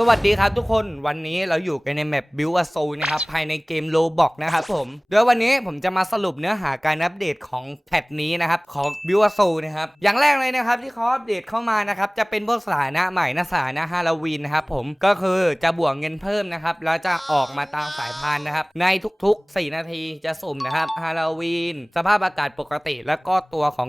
สวัสดีครับทุกคนวันนี้เราอยู่กันในแมปบิวอโซนะครับ ภายในเกมโลบอกนะครับผมโดยวันนี้ผมจะมาสรุปเนื้อหาการอัปเดตของแพทนี้นะครับ ของบิวอโซนะครับอย่างแรกเลยนะครับที่เขาอัปเดตเข้ามานะครับ จะเป็นพวกสถานะใหม่นะสถานะฮาโลวีนนะครับผมก็คือจะบวกเงินเพิ่มนะครับ แล้วจะออกมาตามสายพานนะครับ ในทุกๆ 4 นาทีจะสุ่มนะครับฮาโลวีนสภาพอากาศปกติ แล้วก็ตัวของ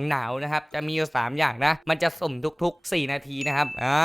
หนาวนะครับจะมีอยู่สามอย่างนะมันจะสุ่มทุก ๆ 4 นาทีนะครับอ่า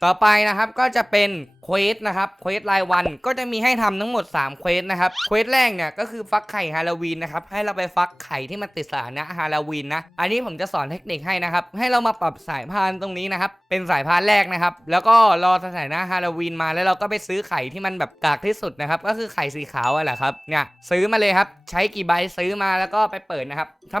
ต่อไปนะครับก็จะเป็น think เควสนะครับเควสรายวันก็จะมีให้ทำทั้งหมด3เควสนะครับเควสแรกเนี่ยก็คือฟักไข่ฮาโลวีนนะครับให้เราไปฟักไข่ที่มันติดสถานะฮาโลวีนนะอันนี้ผมจะสอนเทคนิคให้นะครับให้เรามาปรับสายพานตรงนี้นะครับเป็นสายพานแรกนะครับแล้วก็รอสถานะฮาโลวีนมาแล้วเราก็ไปซื้อไข่ที่มันแบบกากที่สุดนะครับก็คือไข่สีขาวอะแหละครับเนี่ยซื้อมาเลยครับใช้กี่ใบซื้อมาแล้วก็ไปเปิดนะครับทำ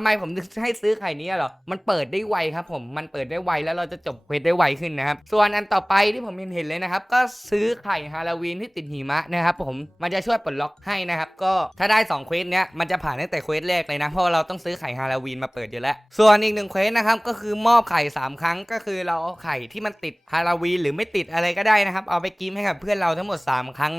ไมผมถึงให้ซื้อไข่นี้หรอมันเปิดได้ไวครับผมมันเปิดได้ไวแล้วเราจะจบเควสได้ไวขึ้นนะครับส่วนอันต่อไปที่ผมเห็นเลยนะครับก็ซื้ื้อไข่ฮาโลวีนที่ติดหิมะนะครับผมมันจะช่วยปลดล็อกให้นะครับก็ถ้าได้2เควสเนี้ยมันจะผ่านตั้งแต่เควสแรกเลยนะเพราะเราต้องซื้อไข่ฮาโลวีนมาเปิดอยู่แล้ว ส่วนอีกหนึ่งเควสนะครับก็คือมอบไข่ 3 ครั้งก็คือเราเอาไข่ที่มันติดฮาโลวีนหรือไม่ติดอะไรก็ได้นะครับเอาไปกิฟต์ให้กับเพื่อนเราทั้งหมด 3 ครั้ง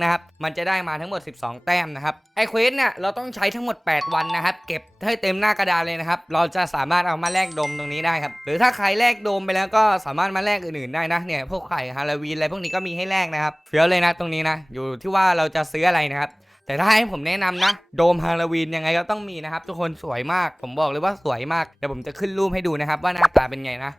นะครับมันจะได้มาทั้งหมด 12 แต้มนะครับไอเควสเนี่ยเราต้องใช้ทั้งหมด 8 วันนะครับเก็บให้เต็มหน้ากระดานเลยนะครับเราจะสามารถเอามาแลกโดมตรงนี้ได้ครับหรือถ้าใครแลกดมไปแล้วก็สามารถมาแลกอื่นๆได้นะเนี่ยพวกไข่ฮาโลวีนอะไรพวกนี้ก็มีให้แลกนะครับเฟี้ยวเลยนะตรงนี้นะอยู่ที่ว่าเราจะซื้ออะไรนะครับ แต่ถ้าให้ผมแนะนำนะ โดมฮาโลวีนยังไงก็ต้องมีนะครับ ทุกคนสวยมาก ผมบอกเลยว่าสวยมากเดี๋ยวผมจะขึ้นรูปให้ดูนะครับ ว่าหน้าตาเป็นไงนะ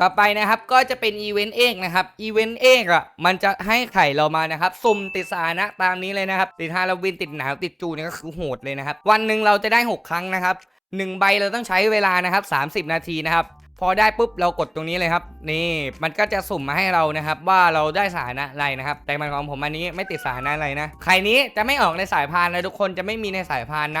ต่อไปนะครับก็จะเป็นอีเวนต์เอกนะครับอีเวนต์เอกอะมันจะให้ไข่เรามานะครับสุ่มติดสานะตามนี้เลยนะครับติดฮาโลวีนติดหนาวติดจูเนี่ยก็คือโหดเลยนะครับวันหนึ่งเราจะได้ 6 ครั้งนะครับหนึ่งใบเราต้องใช้เวลานะครับ30 นาทีนะครับพอได้ปุ๊บเรากดตรงนี้เลยครับ นี่มันก็จะสุ่มมาให้เรานะครับ ว่าเราได้สถานะอะไรนะครับ แต่มันของผมอันนี้ไม่ติดสถานะอะไรนะ ใครนี้จะไม่ออกในสายพานนะทุกคนจะไม่มีในสายพานน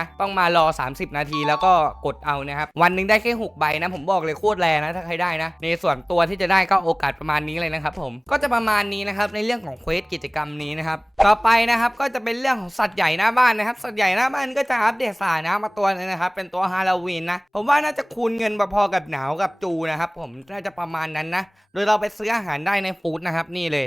ะ ต้องมารอ 30 นาทีแล้วก็กดเอานะครับ วันหนึ่งได้แค่6ใบนะ ผมบอกเลยโคตรแรงนะถ้าใครได้นะ ในส่วนตัวที่จะได้ก็โอกาสประมาณนี้เลยนะครับผมก็จะประมาณนี้นะครับในเรื่องของเควสกิจกรรมนี้นะครับต่อไปนะครับก็จะเป็นเรื่องของสัตว์ใหญ่หน้าบ้านนะครับสัตว์ใหญ่หน้าบ้านก็จะอัปเดตสถานะมาตัวนึงนะครับเป็นตัวฮาโลวีนนะผมว่าน่าจะคูณเงินพอๆกับหนาวกับจูนะครับผมน่าจะประมาณนั้นนะ โดยเราไปซื้ออาหารได้ในฟู้ดนะครับ นี่เลย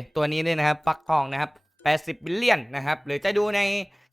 ตัวนี้เลยนะครับฟักทองนะครับ 80บิลเลียนนะครับ หรือจะดูใน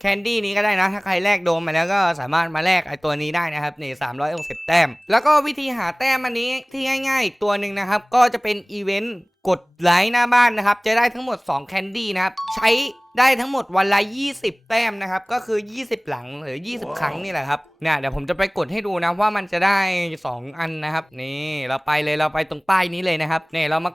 แคนดี้นี้ก็ได้นะ ถ้าใครแลกโดมมาแล้วก็สามารถมาแลกไอตัวนี้ได้นะครับนี่สามร้อยแต้ม แล้วก็วิธีหาแต้มอันนี้ที่ง่ายๆอีกตัวหนึ่งนะครับ ก็จะเป็นอีเวนต์กดไลค์หน้าบ้านนะครับ จะได้ทั้งหมด 2 แคนดี้นะครับ ใช้ ได้ทั้งหมดวันละ 20 แต้มนะครับ ก็คือ 20 หลังหรือ 20 ครั้งนี่แหละครับ เนี่ยเดี๋ยวผมจะไปกดให้ดูนะว่ามันจะได้ 2 อันนะครับ นี่เราไปเลยเราไปตรงป้ายนี้เลยนะครับเนี่ยเรามา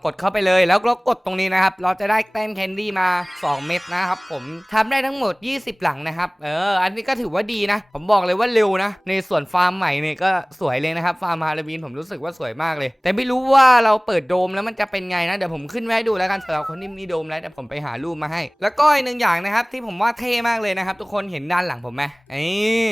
กดเข้าไปเลยแล้วเรากดตรงนี้นะครับ เราจะได้แต้มแคนดี้มา 2 เม็ดนะครับ ผมทำได้ทั้งหมด 20 หลังนะครับ เออ อันนี้ก็ถือว่าดีนะ ผมบอกเลยว่าเร็วนะ ในส่วนฟาร์มใหม่เนี่ยก็สวยเลยนะครับ ฟาร์มฮาโลวีนผมรู้สึกว่าสวยมากเลย แต่ไม่รู้ว่าเราเปิดโดมแล้วมันจะเป็นไงนะ เดี๋ยวผมขึ้นไว้ให้ดูแล้วกันสำหรับคนที่มีโดมแล้วเดี๋ยวผมไปหารูปมาให้ แล้วก็อีกหนึ่งอย่างนะครับ ที่ผมว่าเท่มากเลยนะครับ ทุกคนเห็นด้านหลังผมไหมนี่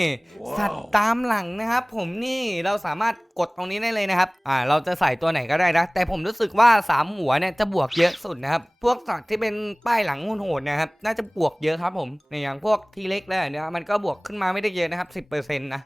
สัตว์ตามหลังนะครับ ผมนี่เราสามารถกดตรงนี้ได้เลยนะครับ อ่า เราจะใส่ตัวไหนก็ได้นะ แต่ผมรู้สึกว่าสามหัวเนี่ยจะบวกเยอะสุดนะครับ พวกสัตว์ที่เป็นป้ายหลังโหดๆนะครับ น่าจะบวกเยอะครับผม ในอย่างพวกทีเล็กแล้วเนี่ยมันก็บวกขึ้นมาไม่ได้เยอะนะครับ 10%นะ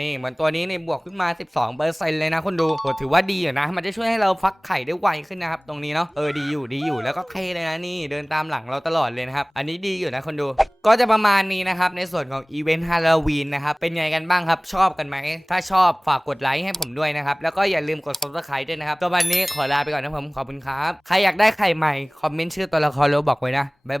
นี่เหมือนตัวนี้เนี่บวกขึ้นมา 12เปอร์เซ็นต์เลยนะคนดูโหถือว่าดีอยู่นะ มันจะช่วยให้เราฟักไข่ได้ไวขึ้นนะครับ ตรงนี้เนาะเออดีอยู่ดีอยู่แล้วก็เทเลยนะนี่เดินตามหลังเราตลอดเลยนะครับ อันนี้ดีอยู่นะคนดู ก็จะประมาณนี้นะครับ ในส่วนของอีเวนต์ฮาโลวีนนะครับ เป็นไงกันบ้างครับชอบกันไหม ถ้าชอบฝากกดไลค์ให้ผมด้วยนะครับ แล้วก็อย่าลืมกด subscribe ด้วยนะครับตัววันนี้ขอลาไปก่อนนะผมขอบคุณครับใครอยากได้ไข่ใหม่คอมเมนต์ชื่อตัวละครโรบอกไว้นะบ๊าย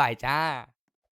บายจ้า